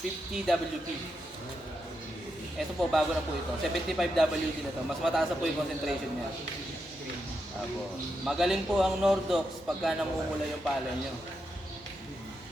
50 WP. Ito po, bago na po ito. 75 WP na to. Mas mataas na po yung concentration niya. Apo. Magaling po ang Nordox pagka namumula yung palay nyo.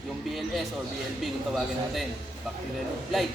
Yung BLS or BLB kung tawagin natin. Bacterial blight.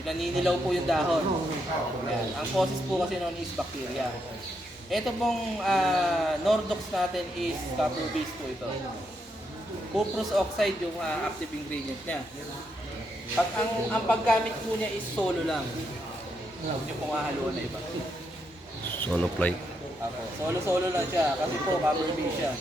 Yung naninilaw po yung dahon. Yan. Ang causes po kasi noon is bacteria. Ito pong ah, Nordox natin is copper base po ito. Cuprous oxide yung ah, active ingredient niya. Pag ang, ang paggamit po niya is solo lang. Huwag niyo pong hahaluan na iba. Solo flight. Ako, solo-solo lang siya kasi po copper base siya.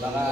Baka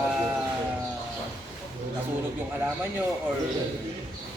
nasunog yung halaman nyo or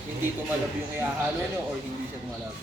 hindi tumalab yung ihahalo nyo or hindi siya tumalab.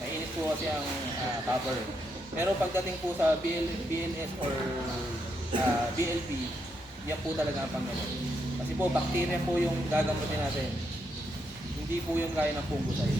Mainit po kasi ang ah, copper. Pero pagdating po sa BL, BLS or ah, BLP, yan po talaga ang panggamot. Kasi po, bacteria po yung gagamutin natin. Hindi po yung gaya ng fungicide.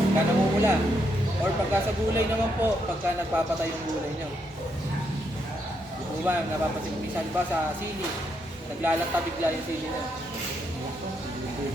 Pagka namumula. Or pagka sa gulay naman po, pagka nagpapatay yung gulay nyo. Di po ba, napapansin minsan ba sa sili, naglalanta bigla yung sili nyo.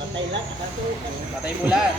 Patay lang, nakatukan. Patay mulan.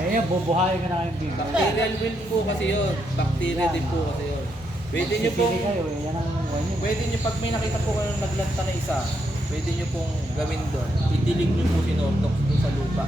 Eh, yan, bubuhayin ka na kayong bigas. Bacterial wilt po kasi yun. Bacteria din po kasi yun. Pwede nyo pong, kayo, eh, yan ang niyo. pwede nyo pag may nakita po kayo naglanta na isa, pwede nyo pong gawin doon. Idilig nyo po si Nortox doon sa lupa.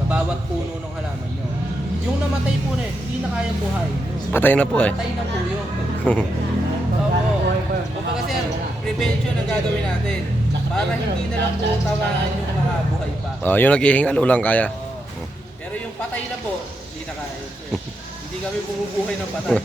Sa bawat puno ng halaman nyo. Yung namatay po na yun, hindi na kayang buhay. Patay na po eh. Patay na po yun. Oo. Kumbaga sir, prevention ang gagawin natin. Para hindi na lang po tamaan yung mga buhay pa. Ah, yung naghihingal, ulang kaya. Oo. Pero yung patay na po, hindi na kaya. Hindi kami bumubuhay ng patay.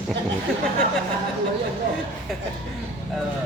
Oo.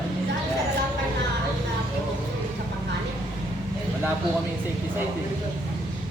Wala po kami insecticide eh.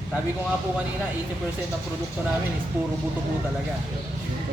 Sabi ko nga po kanina, 80% ng produkto namin is puro buto po talaga.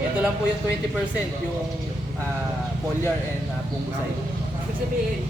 Ito lang po yung 20% yung ah, foliar and uh, fungicide. Ibig sabihin,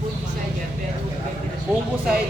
fungicide yan, pero pwede na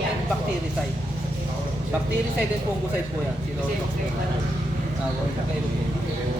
and bactericide. Bactericide and fungicide po yan. Sino? Ah.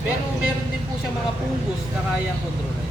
Pero meron din po siya mga fungus na kayang kontrolin.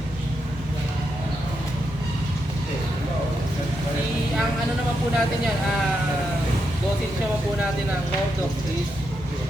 I, ang ano naman po natin yan, ah, dosage naman po natin ng Nordox is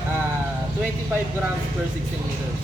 ah, 25 grams per 16 liters.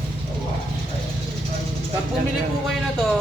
Pag bumili po kayo na to,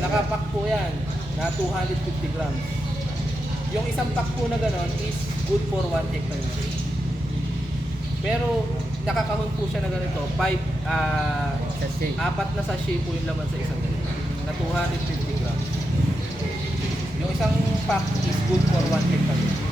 nakapack po yan na 250 grams. Yung isang pack po na ganon is good for 1 hectare. Pero nakakahon po siya na ganito, 5 ah apat na sachet po yung laman sa isang ganito na 250 grams. Yung isang pack is good for 1 hectare.